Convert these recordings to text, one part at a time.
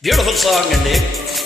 Beautiful song, indeed.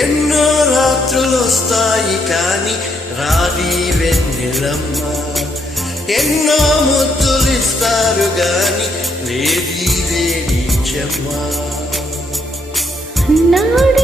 ఎన్నో రాత్రులు వస్తాయి కానీ రావి వెన్నెలమ్మ. ఎన్నో ముద్దులు ఇస్తారు గాని వేది వేడి నాడు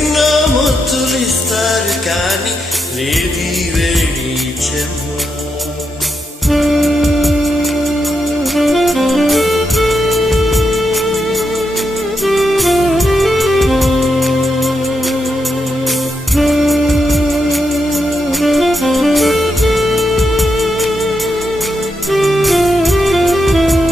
ఎన్నో ముద్దులిస్తారు కానీ లేది వేడి చెమ్మ.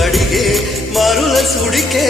ಅಡಿಗೆ ಮರುಳ ಸುಡಿಕೆ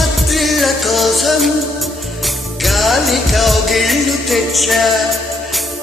మత్తిళ్ళ కోసం గాలి కౌగిళ్ళు తెచ్చా.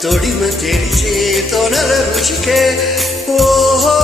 తొడిమ తెరిచే తొనల రుచికే. ఓహో!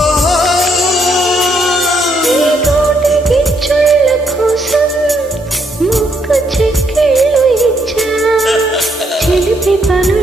పనులు